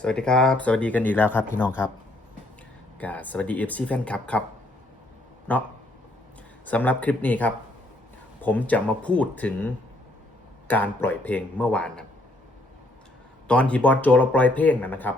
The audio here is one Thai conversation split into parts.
สวัสดีครับ สวัสดีกันอีกแล้วครับพี่น้องครับกาสวัสดี FC แฟนคลับครับเนาะสำหรับคลิปนี้ครับ ผมจะมาพูดถึงการปล่อยเพลงเมื่อวานนะตอนที่บอสโจเราปล่อยเพลงนะนะครับ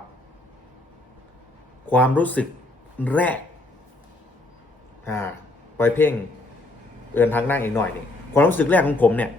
ความรู้สึกแรกอ่าปล่อยเพลงเอือนทางนั่งอีกหน่อยนี่ความรู้สึกแรกของผมเนี่ย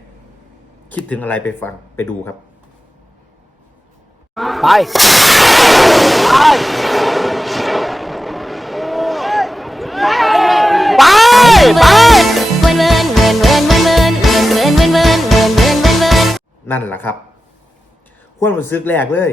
คิดถึงอะไรไปฟังไปดูครับ ไป ไป ไปไปนั่นแหละครับ ควนมรู้สึกแรกเลย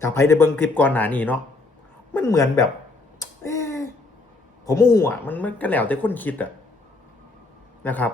ถ้าไปได้เบิ้งคลิปก่อนหน้านี้เนาะ มันเหมือนแบบ เอผมหูอะ มันมันก็แล้วแต่คนคิดอะนะครับ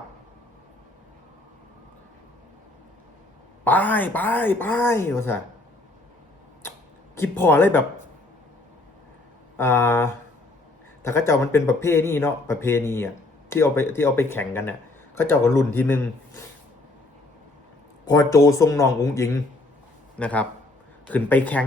ไปไปไปว่าไง คิดพอเลยแบบ อ่าถ้าเขาเจ้ามันเป็นประเพณีเนาะประเพณีอะที่เอาไปที่เอาไปแข่งกันเนี่ยเขาเจ้าก็รุ่นทีหนึ่งพอโจทรงนองอุ้งอิงนะครับ ขึ้นไปแข่ง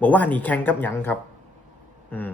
บอกว่านี่แข่งกับยังครับ อืม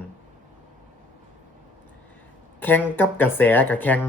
แข่งกับกระแสกับแข่ง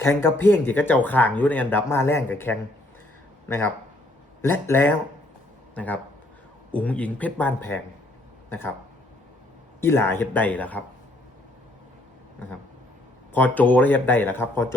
แข่งกับเพลงที่ก็เจ้าข่างอยู่ในอันดับมาแรงกับแข่งนะครับ และแล้วนะครับ อุงอิงเพชรบ้านแพงนะครับอีหลาเฮ็ดได้แล้วครับนะครับ พอโจแล้วเฮ็ดได้แล้วครับ พอโจ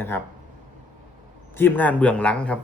นะครับ ทีมงานเบื้องหลังครับ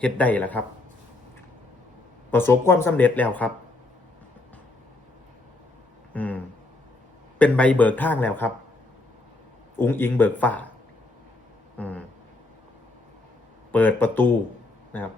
เฮ็ดได้แล้วครับ ประสบความสำเร็จแล้วครับ อืม เป็นใบเบิกทางแล้วครับ อุงอิงเบิกฝ่าอืม เปิดประตูนะครับ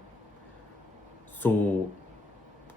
สู่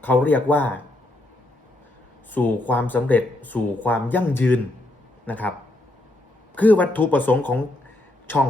เขาเรียกว่า สู่ความสำเร็จสู่ความยั่งยืนนะครับ คือวัตถุประสงค์ของช่อง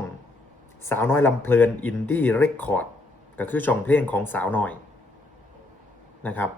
สาวน้อยลำเพลินอินดี้เรคคอร์ดก็คือช่องเพลงของสาวน้อยนะครับ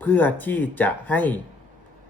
เพื่อที่จะให้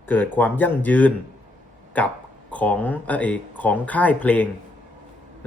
เกิดความยั่งยืนกับของเออเอกของค่ายเพลง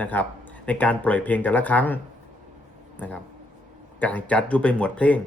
นะครับ ในการปล่อยเพลงแต่ละครั้งนะครับ การจัดอยู่ไปหมวดเพลง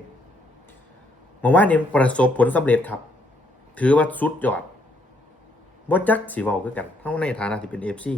เมื่อว่านนี้ประสบผลสำเร็จครับ ถือว่าสุดยอดบ่จักสีเว้าคือกันเท่าในฐานะที่เป็นเอฟซี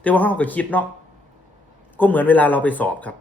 แต่ว่าเฮาก็คิดเนาะก็เหมือนเวลาเราไปสอบครับ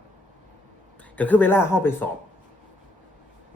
ก็คือเวลาเฮาไปสอบ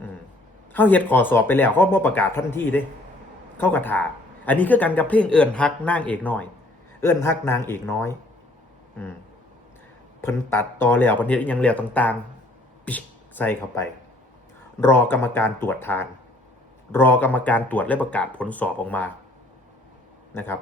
อืมเฮาเฮ็ดขอสอบไปแล้วเขาบ่ประกาศทันทีเด้ เข้ากระถาอันนี้คือการกับเพลงเอิญฮักนางเอกน้อย เอิญฮักนางเอกน้อย อืมเพิ่นตัดต่อแล้วเพิ่นเฮ็ดอหยังแล้วต่าง ๆ ใส่เข้าไป รอกรรมการตรวจทาน รอกรรมการตรวจและประกาศผลสอบออกมานะครับ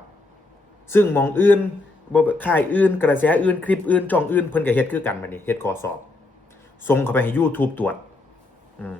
ซึ่งมองอื่นบ่ค่ายอื่น กระแสอื่นคลิปอื่นช่องอื่นเพิ่นก็เฮ็ดคือกันบัดนี้เฮ็ดข้อสอบส่งเข้าไปให้ YouTube ตรวจอืม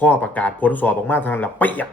พ่อประกาศผลสอบออกมาทานั้นละเปี้ยง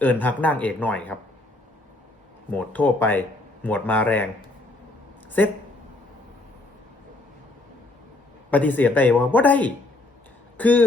เอินหักนั่งเอกหน่อยครับ โหมดโทษไป หมวดมาแรง เซ็ต ปฏิเสธได้ว่าว่าได้ คือ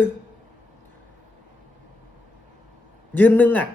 ยืนหนึ่งอะ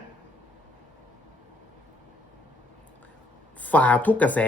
ฝ่าทุกกระแส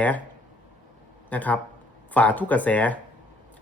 นะครับ ฝ่าทุกกระแส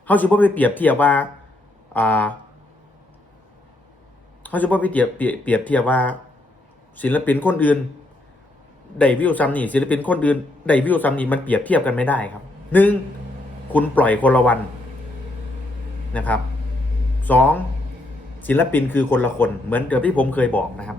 เขาชิบ่ไปเปรียบเทียบว่าอ่าเขาชิบ่ไปเปรียบเปรียบเทียบว่า ศิลปินคนอื่นได้วิวซ้ำนี่ศิลปินคนอื่นได้วิวซ้ำนี่มันเปรียบเทียบกันไม่ได้ครับหนึ่งคุณปล่อยคนละวัน นะครับสองศิลปินคือคนละคนเหมือนกับที่ผมเคยบอกนะครับ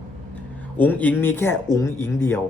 อุงอิงมีแค่อุงอิงเดียว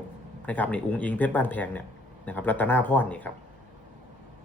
นะครับนี่อุงอิงเพชรบ้านแพงเนี่ยนะครับรัตนาพรนี่ครับ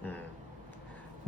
อืม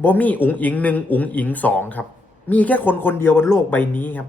บ่มีอุงอิงหนึ่งอุงอิงสองครับ มีแค่คนคนเดียวบนโลกใบนี้ครับ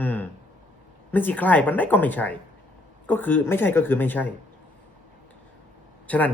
อืมมันสิคลายมันได้ก็ไม่ใช่ ก็คือไม่ใช่ก็คือไม่ใช่ ฉะนั้น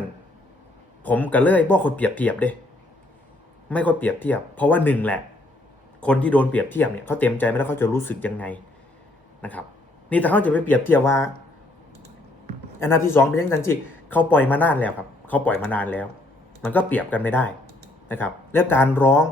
ผมก็เลยบอกคนเปรียบเทียบเด้ ไม่ค่อยเปรียบเทียบ เพราะว่าหนึ่งแหละ คนที่โดนเปรียบเทียบเนี่ยเขาเต็มใจไหมแล้วเขาจะรู้สึกยังไงนะครับ นี่แต่เขาจะไปเปรียบเทียบว่า อันดับที่สองเป็นยังไงที่เขาปล่อยมานานแล้วครับเขาปล่อยมานานแล้ว มันก็เปรียบกันไม่ได้นะครับแล้วการร้อง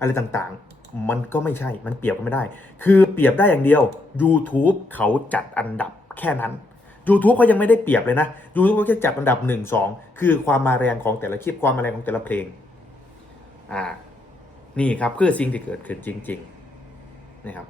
อะไรต่างๆ มันก็ไม่ใช่มันเปรียบกันไม่ได้ คือเปรียบได้อย่างเดียว YouTube เขาจัดอันดับแค่นั้น YouTube เขายังไม่ได้เปรียบเลยนะ YouTube เขาแค่จัดอันดับ 1 2 คือความมาแรงของแต่ละคลิปความมาแรงของแต่ละเพลง อ่านี่ครับคือสิ่งที่เกิดขึ้นจริงๆนะครับ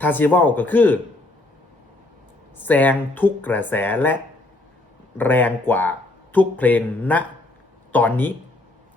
ทาซิเวลก็คือแซงทุกกระแสและแรงกว่าทุกเพลงณตอนนี้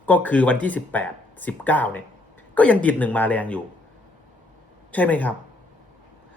ก็คือวันที่ 18 19เนี่ยก็ยังติดหนึ่งมาแรงอยู่ ใช่ไหมครับ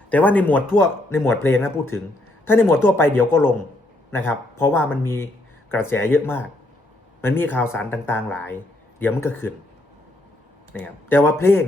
แต่ว่าในหมวดทั่วในหมวดเพลงนะพูดถึง ถ้าในหมวดทั่วไปเดี๋ยวก็ลงนะครับ เพราะว่ามันมี กระแสเยอะมาก มันมีข่าวสารต่างๆหลาย เดี๋ยวมันก็ขึ้นนะครับแต่ว่าเพลง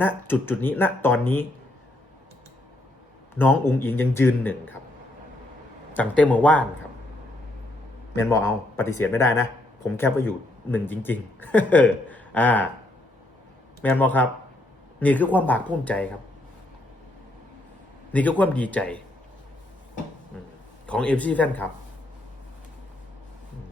ณจุดจุดนี้ณตอนนี้ น้องอุงอิงยังยืนหนึ่งครับจังเต้เมื่อว่านครับแมนบอกเอาปฏิเสธไม่ได้นะ ผมแค่ไปอยู่หนึ่งจริง ๆ อ่า แมนบอกครับ นี่คือความภาคภูมิใจครับ นี่คือความดีใจ ของเอฟซีแฟนครับ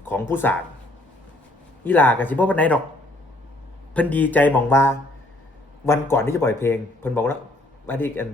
ของผู้สารอีหลากับสิบ่วันไหนดอก เพิ่นดีใจมองว่า วันก่อนที่จะปล่อยเพลง เพิ่นบอกแล้วว่าที่อัน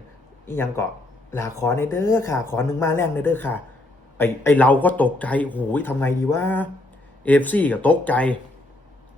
อีหยังเกาะลาขอในเด้อค่ะ ขอหนึ่งมาแรงในเด้อค่ะ ไอไอเราก็ตกใจโอ้โหทำไงดีว่าเอฟซีก็ตกใจ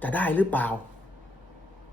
จะได้หรือเปล่า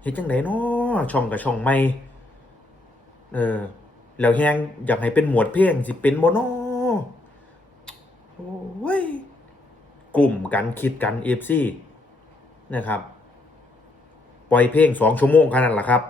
เห็นจังไหนเนาะช่องกับช่องไม่ เออ แล้วแฮงอยากให้เป็นหมวดเพลงสิเป็นบ่เนโอ้ย กลุ่มกันคิดกันเอฟซีนะครับ ปล่อยเพลงสองชั่วโมงแค่นั้นแหละครับ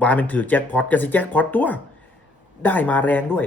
ว่าเป็นถือแจ็คพอตก็สิแจ็คพอตตัว ได้มาแรงด้วย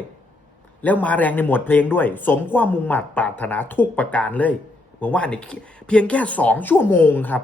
แล้วมาแรงในหมวดเพลงด้วย สมความมุ่งมั่นปรารถนาทุกประการเลยผมว่าเนี่ยเพียงแค่สองชั่วโมงครับ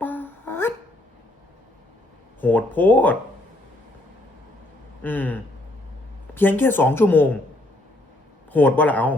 ป๊าดโหดโพด อืม เพียงแค่สองชั่วโมง โหดบ่ละเอา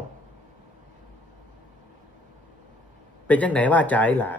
เป็นจังไหนว่าใจล่ะ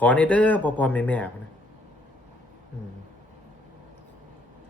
ขอในเด้อพ่อพ่อแม่แม่นะ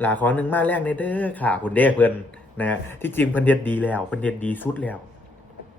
หลาขอหนึ่งมาแรกในเด้อค่ะคุณเด้เพื่อนนะฮะที่จริงเพันเด็ดดีแล้วเพันเด็ดดีสุดแล้ว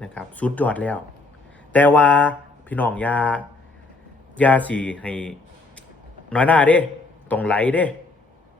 นะครับ สุดยอดแล้ว แต่ว่าพี่น้องยายาสีให้น้อยหน้าเด้ตรงไหลเด้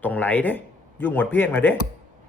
ตรงไหลเด้ยู่งหมดเพียงเลยเด้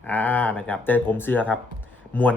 อ่านะครับ แต่ผมเชื่อครับ มวล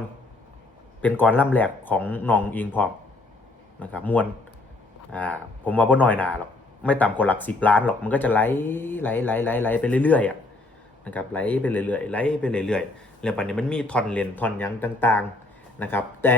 เป็นกรล่ำแหลกของนองอิงพร้อมนะครับมวลอ่าผมว่าบ่น้อยหนาหรอกไม่ต่ำกว่าหลักสิบล้านหรอกมันก็จะไหลไหลไหลไหลไหลไปเรื่อยๆอะนะครับไหลไปเรื่อยๆไหลไปเรื่อยๆแล้วปัจจุบันมันมีทอนเลนทอนยังต่างๆนะครับ แต่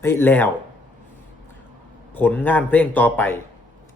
ไอ้แล้ว ผลงานเพลงต่อไป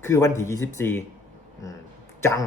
คือวันที่ 24 จัง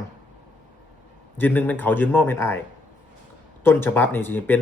ยืนหนึ่งเป็นเขายืนหม้อเป็นไอต้นฉบับนี่สิเป็น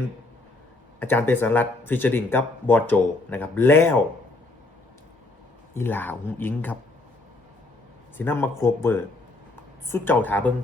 อาจารย์เปสันรัตฟิชเชอริงกับบอร์โจนะครับ แล้วอีหลาอุ้งอิงครับสินำมาครบเบิร์ดสุดเจ้าถาเบิง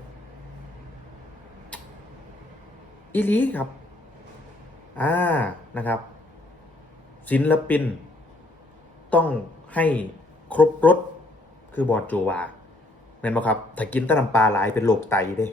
อีลีครับ อ่านะครับ ศิลปิน ต้องให้ครบรถคือบอดโจวาแม่นบ่ครับ ถ้ากินต้น้ำปลาหลายเป็นโรคไตเด้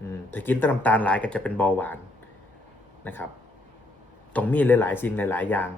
อืม ถ้ากินต้น้ำตาลหลายก็จะเป็นเบาหวานนะครับ ต้องมีหลายๆสิ่งหลายๆอย่าง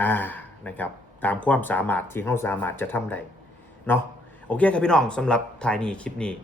อ่านะครับ ตามความสามารถที่เขาสามารถจะทำได้เนาะโอเคครับพี่น้องสำหรับถ่ายนี้คลิปนี้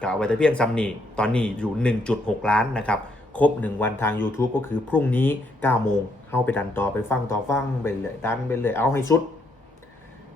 ก็เอาไว้แต่เพียงซ้ำนี้ตอนนี้อยู่ 1.6 ล้านนะครับครบ 1 วันทาง YouTube ก็คือพรุ่งนี้ 9 โมงเข้าไปดันต่อไปฟังต่อฟังไปเลยดันไปเลยเอาให้สุด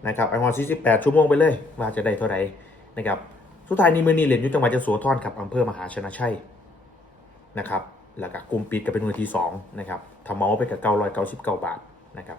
นะครับไอวอน48 ชั่วโมงไปเลยว่าจะได้เท่าไหร่นะครับสุดท้ายนี้มือนี้เหรียญยุทธจังหวัดจะโสธรครับอำเภอมหาชนะชัยนะครับ แล้วก็กลุ่มปิดก็เป็นมือที่2นะครับทำเมาส์ไปกับ999 บาทนะครับ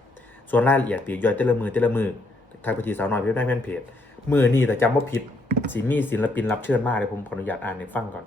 ส่วนรายละเอียดปีกย่อยแต่ละมือแต่ละมือทางพิธีสาวน้อยเว็บได้แม่นเพจมือนี่แต่จำว่าผิดสีมีศิลปินรับเชิญมากเลยผมขออนุญาตอ่านให้ฟังก่อน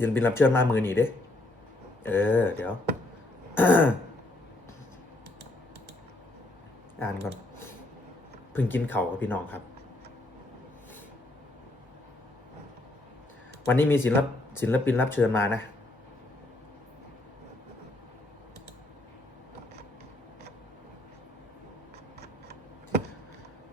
ศิลปินรับเชิญมามือนี่เด้เออเดี๋ยว อ่านก่อนเพิ่งกินเข่าวกับพี่น้องครับ วันนี้มีศิลปศิลปินรับเชิญมานะ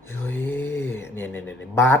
เฮ้ยเนี่ยเนี่ยเนี่ย บาส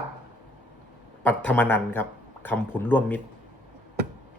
ปัทมนันครับคำผุนร่วมมิตร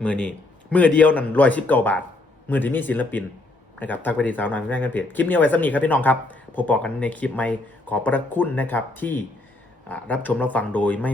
มือนี้มือเดียวนั่นร้อยสิบเก้าบาท มือที่มีศิลปินนะครับทักไปดีสาวน้อยแม่กันเพจคลิปนี้เอาไว้สำนีครับพี่น้องครับพบกันในคลิปไม่ขอประคุณนะครับที่รับชมรับฟังโดยไม่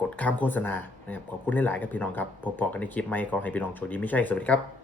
กดข้ามโฆษณานะครับขอบคุณหลาย ๆ ครับพี่น้องครับพบกันในคลิปไม่ขอให้พี่น้องโชคดีไม่ใช่สวัสดีครับ